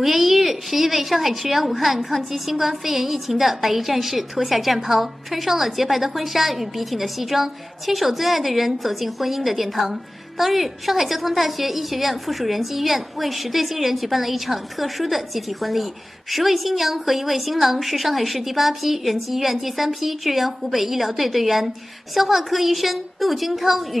五月一日，十一位上海驰援武汉抗击新冠肺炎疫情的白衣战士脱下战袍，穿上了洁白的婚纱与笔挺的西装，牵手最爱的人走进婚姻的殿堂。当日，上海交通大学医学院附属仁济医院为十对新人举办了一场特殊的集体婚礼。十位新娘和一位新郎是上海市第八批仁济医院第三批支援湖北医疗队队员。消化科医生陆军涛与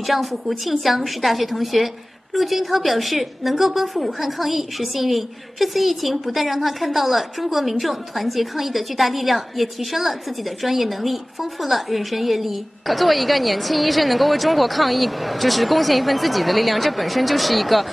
丈夫胡庆祥是大学同学。陆军涛表示，能够奔赴武汉抗疫是幸运。这次疫情不但让他看到了中国民众团结抗疫的巨大力量，也提升了自己的专业能力，丰富了人生阅历。可作为一个年轻医生，能够为中国抗疫，就是贡献一份自己的力量，这本身就是一个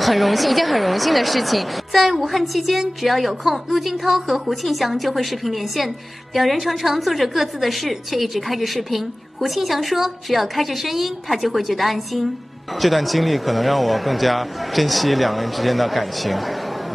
很荣幸、一件很荣幸的事情。在武汉期间，只要有空，陆军涛和胡庆祥就会视频连线，两人常常做着各自的事，却一直开着视频。胡庆祥说：“只要开着声音，他就会觉得安心。”这段经历可能让我更加珍惜两个人之间的感情。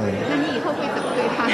嗯，那你以后会怎么对他呢？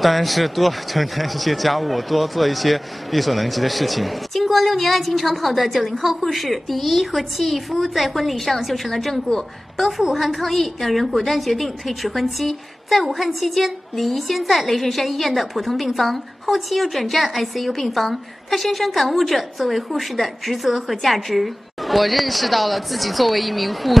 当然是多承担一些家务，多做一些力所能及的事情。经过六年爱情长跑的九零后护士李一和戚义夫在婚礼上修成了正果，奔赴武汉抗疫，两人果断决定推迟婚期。在武汉期间，李一先在雷神山医院的普通病房，后期又转战 ICU 病房。他深深感悟着作为护士的职责和价值。我认识到了自己作为一名护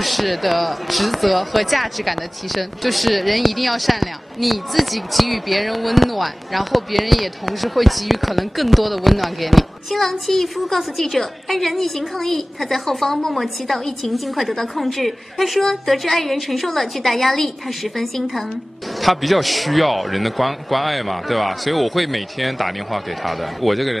士的职责和价值感的提升，就是人一定要善良，你自己给予别人温暖，然后别人也同时会给予可能更多的温暖给你。新郎戚义夫告诉记者，爱人逆行抗疫，他在后方默默祈祷疫情尽快得到控制。他说，得知爱人承受了巨大压力，他十分心疼。他比较需要人的关关爱嘛，对吧？所以我会每天打电话给他的。我这个人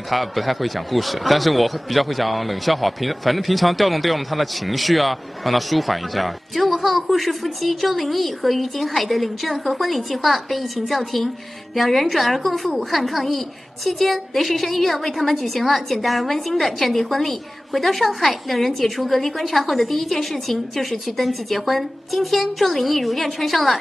他不太会讲故事，但是我会比较会讲冷笑话。平反正平常调动调动他的情绪啊，让他舒缓一下。九五后护士夫妻周林毅和于金海的领证和婚礼计划被疫情叫停，两人转而共赴武汉抗疫。期间，雷神山医院为他们举行了简单而温馨的战地婚礼。回到上海，两人解除隔离观察后的第一件事情就是去登记结婚。今天，周林毅如愿穿上了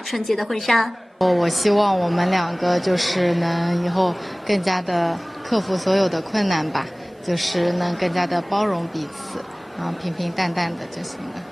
纯洁的婚纱。我希望我们两个就是能以后更加的克服所有的困难吧，就是能更加的包容彼此，然后平平淡淡的就行了。